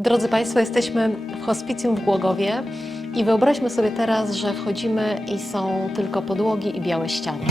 Drodzy Państwo, jesteśmy w hospicjum w Głogowie i wyobraźmy sobie teraz, że wchodzimy i są tylko podłogi i białe ściany.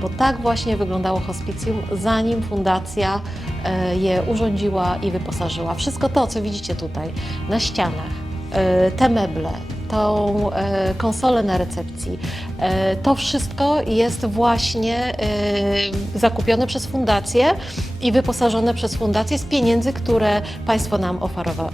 Bo tak właśnie wyglądało hospicjum, zanim fundacja e, je urządziła i wyposażyła. Wszystko to, co widzicie tutaj na ścianach, e, te meble, tą e, konsolę na recepcji, e, to wszystko jest właśnie e, zakupione przez fundację i wyposażone przez fundację z pieniędzy, które Państwo nam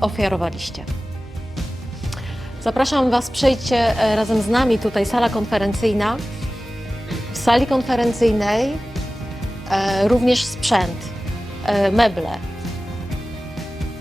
ofiarowaliście. Zapraszam Was, przejdźcie razem z nami tutaj, sala konferencyjna. W sali konferencyjnej również sprzęt, meble,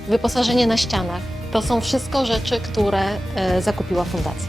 wyposażenie na ścianach. To są wszystko rzeczy, które e, zakupiła fundacja.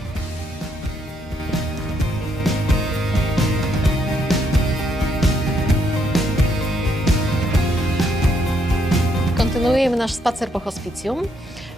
Kontynuujemy nasz spacer po hospicjum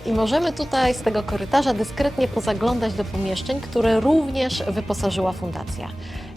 i możemy tutaj z tego korytarza dyskretnie pozaglądać do pomieszczeń, które również wyposażyła fundacja.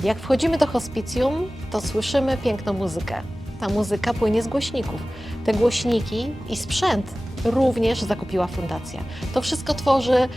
Jak wchodzimy do hospicjum, to słyszymy piękną muzykę. Ta muzyka płynie z głośników. Te głośniki i sprzęt również zakupiła fundacja. To wszystko tworzy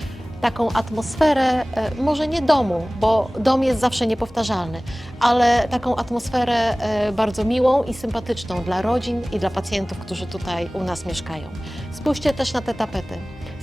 taką atmosferę, e, może nie domu, bo dom jest zawsze niepowtarzalny, ale taką atmosferę e, bardzo miłą i sympatyczną dla rodzin i dla pacjentów, którzy tutaj u nas mieszkają. Spójrzcie też na te tapety.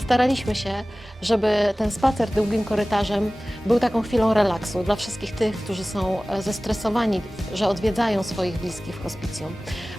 Staraliśmy się, żeby ten spacer długim korytarzem był taką chwilą relaksu dla wszystkich tych, którzy są e, zestresowani, że odwiedzają swoich bliskich w hospicjum.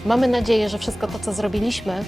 Mamy nadzieję, że wszystko to, co zrobiliśmy,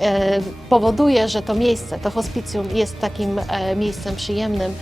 e, powoduje, że to miejsce, to hospicjum jest takim e, miejscem przyjemnym,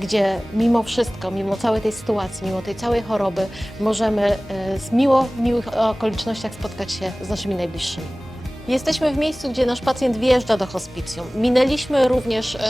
gdzie mimo wszystko, mimo całej tej sytuacji, mimo tej całej choroby, możemy z miło, miłych okolicznościach spotkać się z naszymi najbliższymi. Jesteśmy w miejscu, gdzie nasz pacjent wjeżdża do hospicjum. Minęliśmy również e,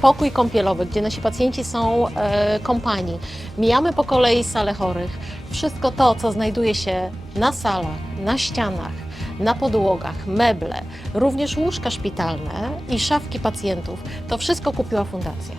pokój kąpielowy, gdzie nasi pacjenci są e, kąpani. Mijamy po kolei salę chorych. Wszystko to, co znajduje się na salach, na ścianach, na podłogach, meble, również łóżka szpitalne i szafki pacjentów, to wszystko kupiła fundacja.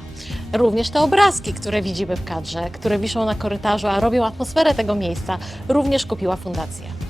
Również te obrazki, które widzimy w kadrze, które wiszą na korytarzu, a robią atmosferę tego miejsca, również kupiła fundacja.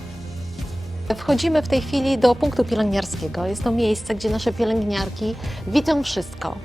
Wchodzimy w tej chwili do punktu pielęgniarskiego. Jest to miejsce, gdzie nasze pielęgniarki widzą wszystko.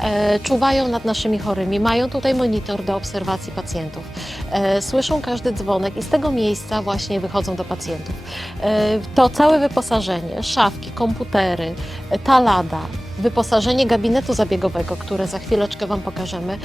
E, czuwają nad naszymi chorymi, mają tutaj monitor do obserwacji pacjentów, e, słyszą każdy dzwonek i z tego miejsca właśnie wychodzą do pacjentów. E, to całe wyposażenie, szafki, komputery, e, ta lada, wyposażenie gabinetu zabiegowego, które za chwileczkę Wam pokażemy,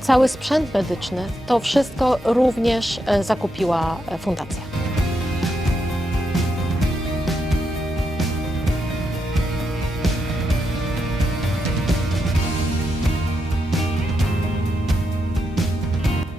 cały sprzęt medyczny, to wszystko również zakupiła fundacja.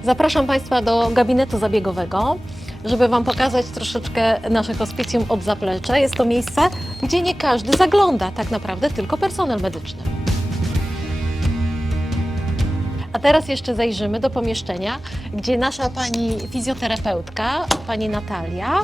Zapraszam Państwa do gabinetu zabiegowego, żeby Wam pokazać troszeczkę nasze hospicjum od zaplecza. Jest to miejsce, gdzie nie każdy zagląda, tak naprawdę tylko personel medyczny. A teraz jeszcze zajrzymy do pomieszczenia, gdzie nasza pani fizjoterapeutka, pani Natalia,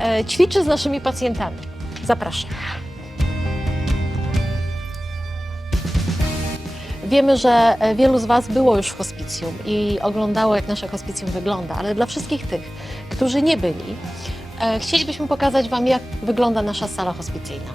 e, ćwiczy z naszymi pacjentami. Zapraszam. Wiemy, że e, wielu z Was było już w hospicjum i oglądało, jak nasze hospicjum wygląda, ale dla wszystkich tych, którzy nie byli, e, chcielibyśmy pokazać Wam, jak wygląda nasza sala hospicyjna.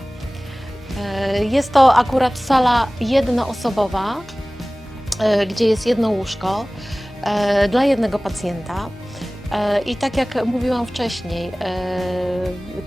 E, Jest to akurat sala jednoosobowa, gdzie jest jedno łóżko dla jednego pacjenta. E, I tak jak mówiłam wcześniej, e,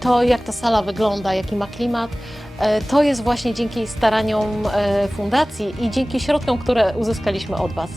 to jak ta sala wygląda, jaki ma klimat, e, to jest właśnie dzięki staraniom fundacji i dzięki środkom, które uzyskaliśmy od Was.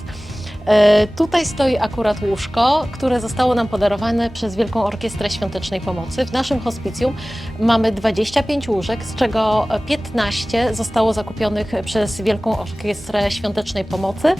E, Tutaj stoi akurat łóżko, które zostało nam podarowane przez Wielką Orkiestrę Świątecznej Pomocy. W naszym hospicjum mamy 25 łóżek, z czego 15 zostało zakupionych przez Wielką Orkiestrę Świątecznej Pomocy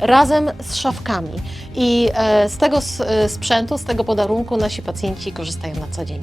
razem z szafkami. I e, z tego e, sprzętu, z tego podarunku nasi pacjenci korzystają na co dzień.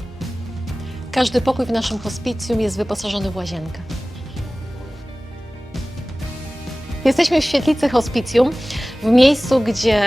Każdy pokój w naszym hospicjum jest wyposażony w łazienkę. Jesteśmy w świetlicy hospicjum, w miejscu, gdzie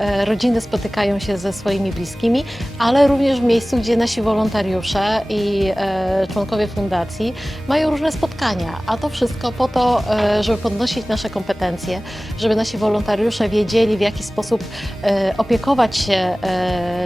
e, rodziny spotykają się ze swoimi bliskimi, ale również w miejscu, gdzie nasi wolontariusze i e, członkowie fundacji mają różne spotkania, a to wszystko po to, e, żeby podnosić nasze kompetencje, żeby nasi wolontariusze wiedzieli, w jaki sposób opiekować się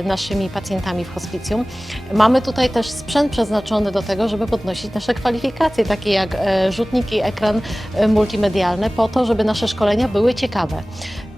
naszymi pacjentami w hospicjum. Mamy tutaj też sprzęt przeznaczony do tego, żeby podnosić nasze kwalifikacje, takie jak rzutniki, ekran multimedialny, po to, żeby nasze szkolenia były ciekawe.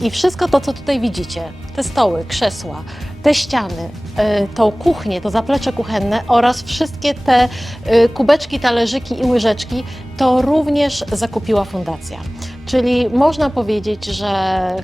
I wszystko to, co tutaj widzicie, te stoły, krzesła, te ściany, e, tą kuchnię, to zaplecze kuchenne oraz wszystkie te e, kubeczki, talerzyki i łyżeczki, to również zakupiła fundacja. Czyli można powiedzieć, że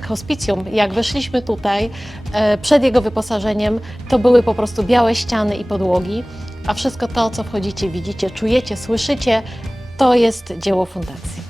hospicjum, jak weszliśmy tutaj e, przed jego wyposażeniem, to były po prostu białe ściany i podłogi, a wszystko to, co wchodzicie, widzicie, czujecie, słyszycie, to jest dzieło fundacji.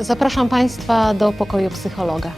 Zapraszam Państwa do pokoju psychologa.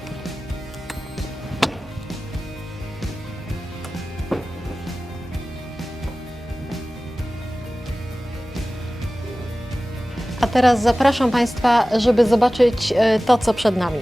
A teraz zapraszam Państwa, żeby zobaczyć e, to, co przed nami,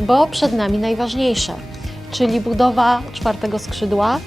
bo przed nami najważniejsze, czyli budowa czwartego skrzydła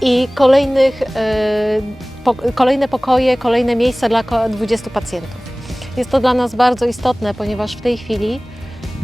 i kolejnych, e, kolejne pokoje, kolejne miejsca dla ko- 20 pacjentów. Jest to dla nas bardzo istotne, ponieważ w tej chwili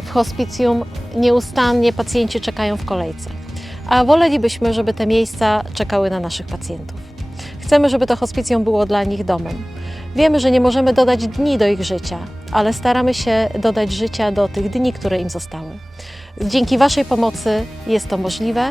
w hospicjum nieustannie pacjenci czekają w kolejce, a wolelibyśmy, żeby te miejsca czekały na naszych pacjentów. Chcemy, żeby to hospicjum było dla nich domem. Wiemy, że nie możemy dodać dni do ich życia, ale staramy się dodać życia do tych dni, które im zostały. Dzięki Waszej pomocy jest to możliwe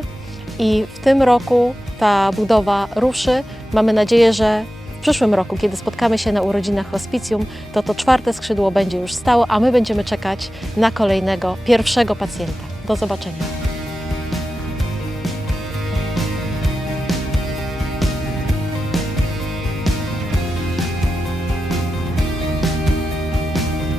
i w tym roku ta budowa ruszy. Mamy nadzieję, że przyszłym roku, kiedy spotkamy się na urodzinach hospicjum, to to czwarte skrzydło będzie już stało, a my będziemy czekać na kolejnego, pierwszego pacjenta. Do zobaczenia.